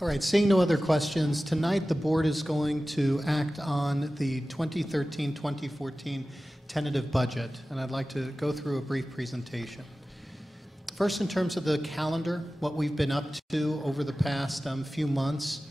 All right, seeing no other questions, tonight the board is going to act on the 2013-2014 tentative budget, and I'd like to go through a brief presentation. First, in terms of the calendar, what we've been up to over the past um, few months,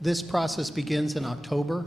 this process begins in October,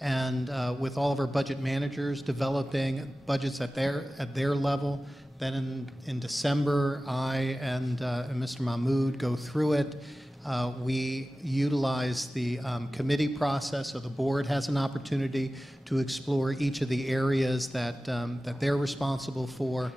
and uh, with all of our budget managers developing budgets at their at their level. Then in, in December, I and, uh, Mr. Mahmood go through it. Uh, we utilize the um, committee process, so the board has an opportunity to explore each of the areas that, um, that they're responsible for.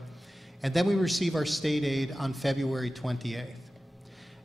And then we receive our state aid on February 28th.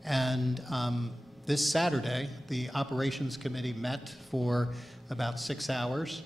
And um, this Saturday, the operations committee met for about six hours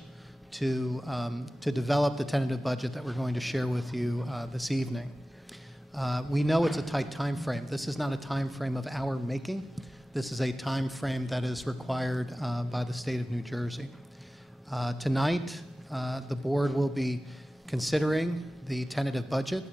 to, um, to develop the tentative budget that we're going to share with you uh, this evening. Uh, we know it's a tight time frame. This is not a time frame of our making. This is a time frame that is required uh, by the state of New Jersey. Uh, tonight, uh, the board will be considering the tentative budget.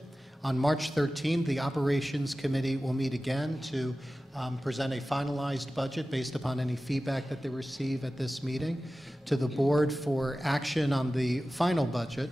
On March 13, the Operations Committee will meet again to um, present a finalized budget based upon any feedback that they receive at this meeting to the board for action on the final budget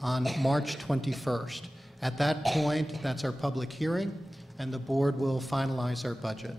on March 21st. At that point, that's our public hearing, and the board will finalize our budget.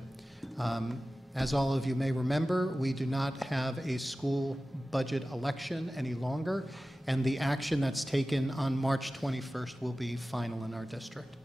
Um, as all of you may remember, we do not have a school budget election any longer, and the action that's taken on March 21st will be final in our district.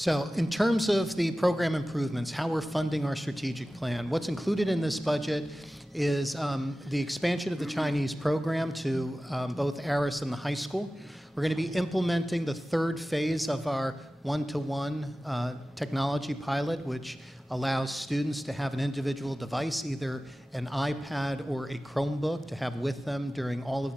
So, in terms of the program improvements, how we're funding our strategic plan, what's included in this budget is um, the expansion of the Chinese program to um, both Aris and the high school. We're going to be implementing the third phase of our one-to-one uh, technology pilot, which allows students to have an individual device, either an iPad or a Chromebook, to have with them during all of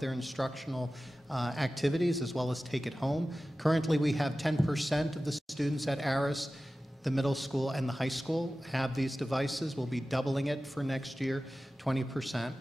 their instructional uh, activities, as well as take it home. Currently, we have 10% of the students at Aris, the middle school and the high school, have these devices. We'll be doubling it for next year, 20%.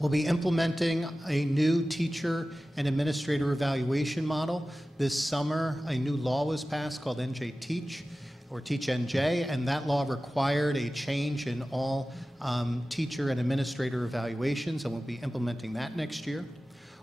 We'll be implementing a new teacher and administrator evaluation model. This summer, a new law was passed called NJ Teach, or Teach NJ, and that law required a change in all um, teacher and administrator evaluations, and we'll be implementing that next year.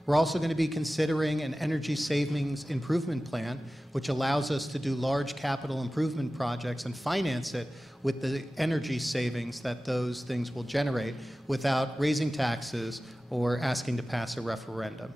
We're also going to be considering an energy savings improvement plan, which allows us to do large capital improvement projects and finance it with the energy savings that those things will generate without raising taxes or asking to pass a referendum.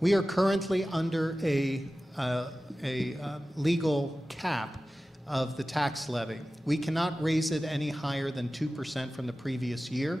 We are currently under a, uh, a uh, legal cap of the tax levy. We cannot raise it any higher than 2% from the previous year.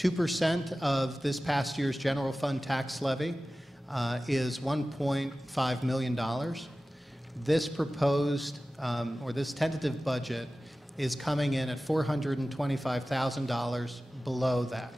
2% of this past year's general fund tax levy uh, is $1.5 million. This proposed, um, or this tentative budget is coming in at $425,000 below that.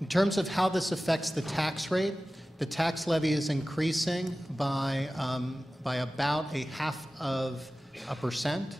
In terms of how this affects the tax rate, the tax levy is increasing by, um, by about a half of a percent.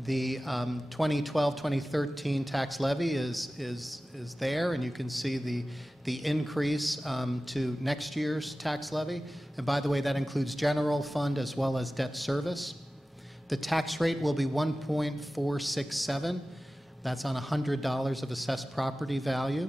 The 2012-2013 um, tax levy is, is, is there, and you can see the, the increase um, to next year's tax levy. And by the way, that includes general fund as well as debt service. The tax rate will be 1.467. That's on $100 of assessed property value,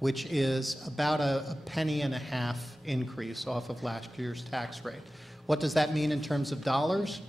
which is about a, a penny and a half increase off of last year's tax rate. What does that mean in terms of dollars?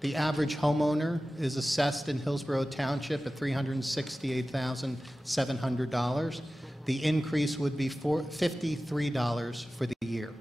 The average homeowner is assessed in Hillsborough Township at $368,700. The increase would be $53 for the year.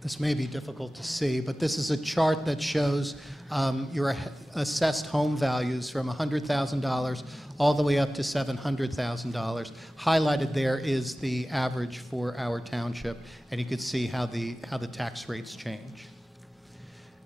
This may be difficult to see, but this is a chart that shows um, your assessed home values from $100,000 all the way up to $700,000. Highlighted there is the average for our township, and you can see how the, how the tax rates change.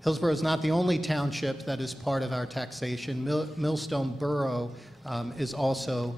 Hillsborough is not the only township that is part of our taxation. Mill Millstone Borough um, is also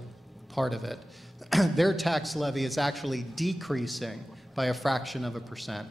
part of it. Their tax levy is actually decreasing by a fraction of a percent.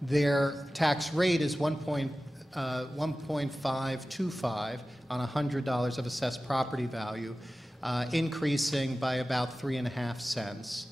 Their tax rate is 1.525 uh, on $100 of assessed property value, uh, increasing by about three and a half cents.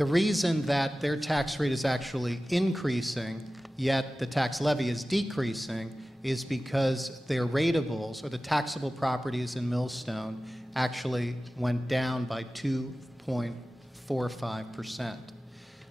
The reason that their tax rate is actually increasing, yet the tax levy is decreasing, is because their ratables, or the taxable properties in Millstone, actually went down by 2.45%.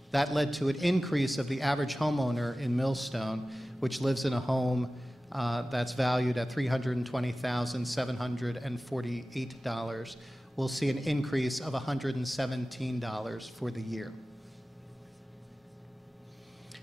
That led to an increase of the average homeowner in Millstone, which lives in a home uh, that's valued at $320,748, will see an increase of $117 for the year.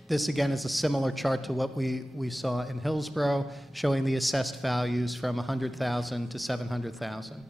This again is a similar chart to what we, we saw in Hillsborough, showing the assessed values from 100,000 to 700,000.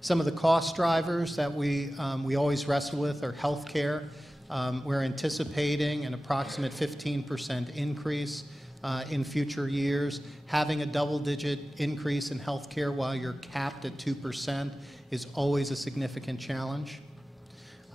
Some of the cost drivers that we, um, we always wrestle with are healthcare. Um, we're anticipating an approximate 15% increase uh, in future years. Having a double-digit increase in healthcare while you're capped at 2% is always a significant challenge.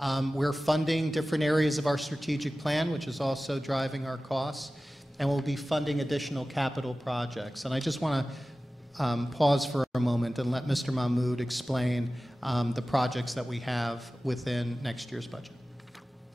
Um, we're funding different areas of our strategic plan, which is also driving our costs, and we'll be funding additional capital projects. And I just want to um, pause for a moment and let Mr. Mahmood explain um, the projects that we have within next year's budget.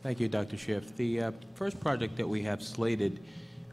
Thank you, Dr. Schiff. The uh, first project that we have slated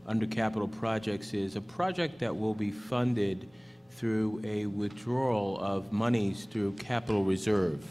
under capital projects is a project that will be funded through a withdrawal of monies through capital reserve.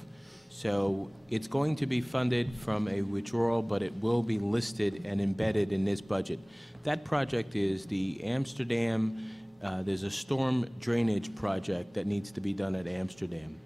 So it's going to be funded from a withdrawal, but it will be listed and embedded in this budget. That project is the Amsterdam, uh, there's a storm drainage project that needs to be done at Amsterdam.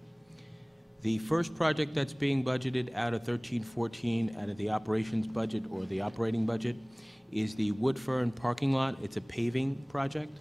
The first project that's being budgeted out of 1314, out of the operations budget or the operating budget, is the Woodfern parking lot. It's a paving project.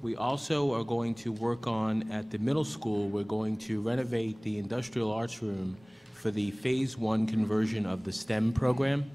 We also are going to work on, at the middle school, we're going to renovate the industrial arts room for the Phase One conversion of the STEM program.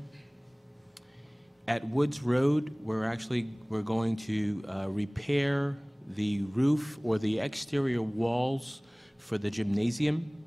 At Woods Road, we're actually, we're going to uh, repair the roof or the exterior walls for the gymnasium.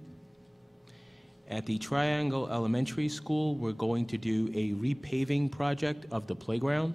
At the Triangle Elementary School, we're going to do a repaving project of the playground.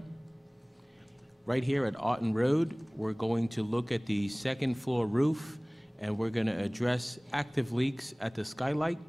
Right here at Auten Road, we're going to look at the second floor roof and we're going to address active leaks at the skylight.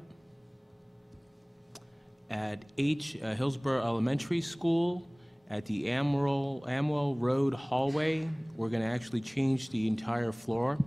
At H uh, Hillsborough Elementary School, at the Amwell Road hallway, we're going to actually change the entire floor.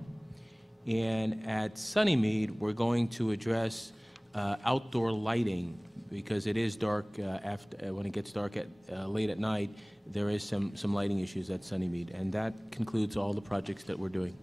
And at Sunnymead, we're going to address uh, outdoor lighting because it is dark uh, after, uh, when it gets dark at, uh, late at night there is some, some lighting issues at Sunnymead. And that concludes all the projects that we're doing.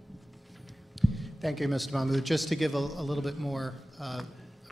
Thank you, Mr. Mahmood. Just to give a, a little bit more uh,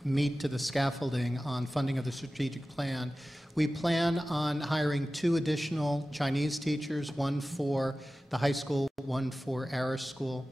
meat to the scaffolding on funding of the strategic plan, we plan on hiring two additional Chinese teachers, one for the high school, one for Aris School.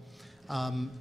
Um,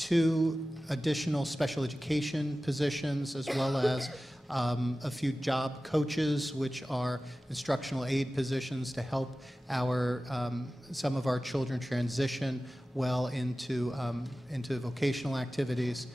two additional special education positions, as well as um, a few job coaches, which are instructional aid positions to help our um, some of our children transition well into um, into vocational activities.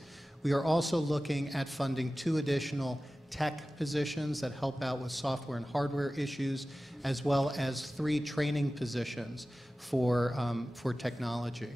We are also looking at funding two additional tech positions that help out with software and hardware issues, as well as three training positions for for technology.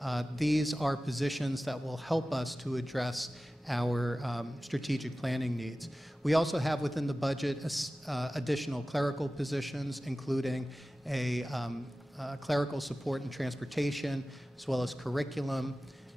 Uh, these are positions that will help us to address our um, strategic planning needs. We also have within the budget uh, additional clerical positions, including a um, uh, clerical support and transportation, as well as curriculum,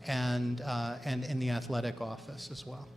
and, uh, and in the athletic office as well.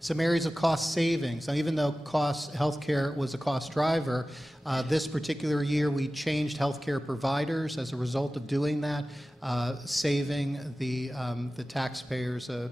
Some areas of cost savings. Now, even though cost healthcare was a cost driver, uh, this particular year we changed healthcare providers as a result of doing that, uh, saving the, um, the taxpayers a,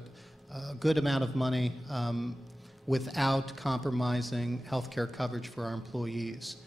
a, good amount of money um, without compromising healthcare coverage for our employees.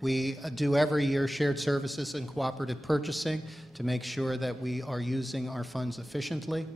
We uh, do every year shared services and cooperative purchasing to make sure that we are using our funds efficiently.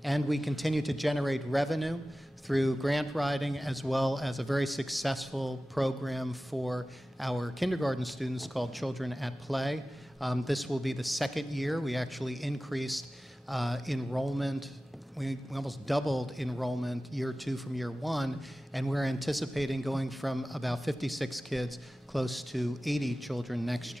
And we continue to generate revenue through grant writing as well as a very successful program for our kindergarten students called Children at Play. Um, this will be the second year. We actually increased uh, enrollment. We, we almost doubled enrollment year two from year one, and we're anticipating going from about 56 kids close to 80 children next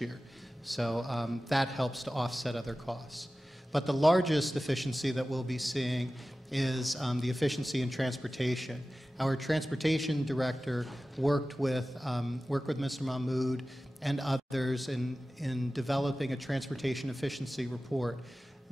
year. So um, that helps to offset other costs. But the largest efficiency that we'll be seeing is um, the efficiency in transportation. Our transportation director worked with, um, worked with Mr. Mahmood and others in, in developing a transportation efficiency report.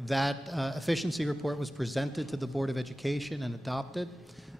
That uh, efficiency report was presented to the Board of Education and adopted.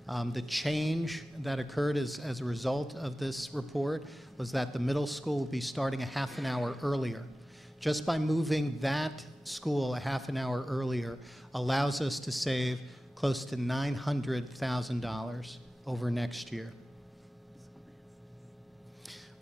Um, The change that occurred as, as a result of this report was that the middle school will be starting a half an hour earlier. Just by moving that school a half an hour earlier allows us to save close to $900,000 over next year.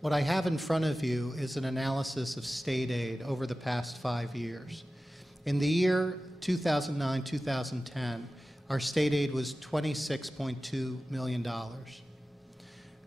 What I have in front of you is an analysis of state aid over the past five years. In the year 2009 2010, our state aid was $26.2 million.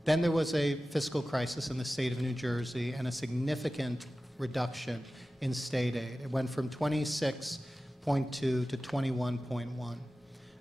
Then there was a fiscal crisis in the state of New Jersey and a significant reduction in state aid. It went from 26.2 to 21.1.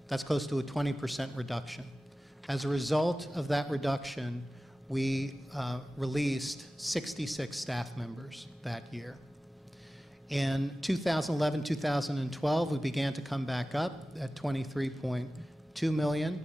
That's close to a 20% reduction. As a result of that reduction, we uh, released 66 staff members that year. In 2011, 2012, we began to come back up at 23.2 million.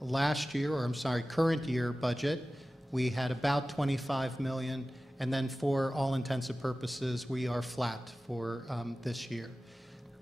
Last year, or I'm sorry, current year budget, we had about 25 million, and then for all intents and purposes, we are flat for um, this year.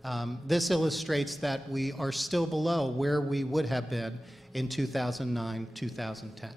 Um, This illustrates that we are still below where we would have been in 2009, 2010.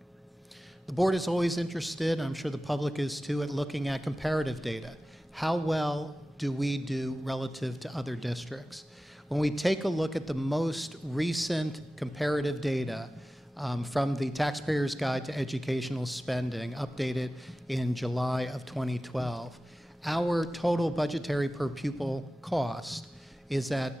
The board is always interested, I'm sure the public is too, at looking at comparative data. How well do we do relative to other districts? When we take a look at the most recent comparative data um, from the Taxpayer's Guide to Educational Spending, updated in July of 2012, our total budgetary per pupil cost is at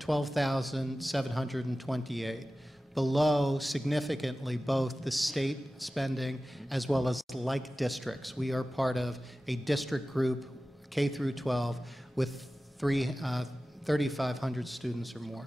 12,728 below significantly both the state spending as well as like districts. We are part of a district group, K through 12, with three, uh, 3,500 students or more.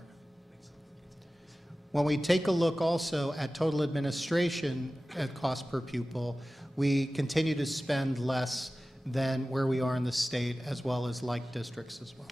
When we take a look also at total administration at cost per pupil, we continue to spend less than where we are in the state as well as like districts as well.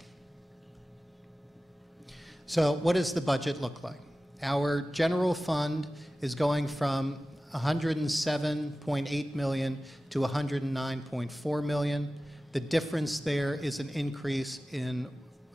So what does the budget look like? Our general fund is going from 107.8 million to 109.4 million. The difference there is an increase in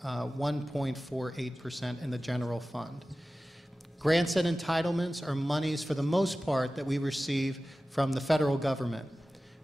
uh, 1.48% in the general fund. Grants and entitlements are monies, for the most part, that we receive from the federal government.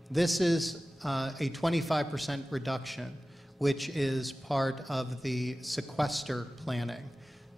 This is uh, a 25% reduction, which is part of the sequester planning.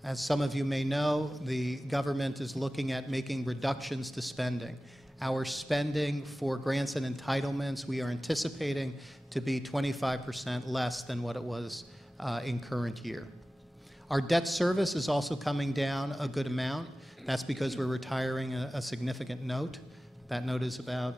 As some of you may know, the government is looking at making reductions to spending. Our spending for grants and entitlements, we are anticipating to be 25% less than what it was uh, in current year. Our debt service is also coming down a good amount. That's because we're retiring a, a significant note. That note is about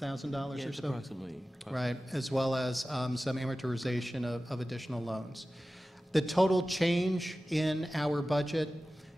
$800,000 Yeah, or it's so. approximately. Right, as well as um, some amortization of, of additional loans. The total change in our budget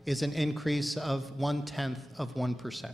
is an increase of one-tenth of 1%.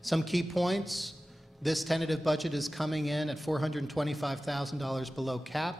Some key points, this tentative budget is coming in at $425,000 below cap.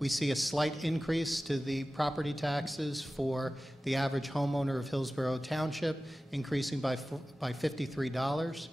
We see a slight increase to the property taxes for the average homeowner of Hillsborough Township, increasing by, f- by $53.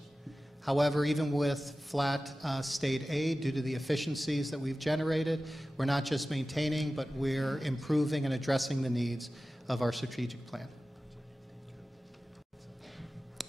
However, even with flat uh, state aid, due to the efficiencies that we've generated, we're not just maintaining, but we're improving and addressing the needs of our strategic plan.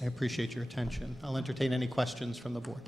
I appreciate your attention. I'll entertain any questions from the board.